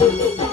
Música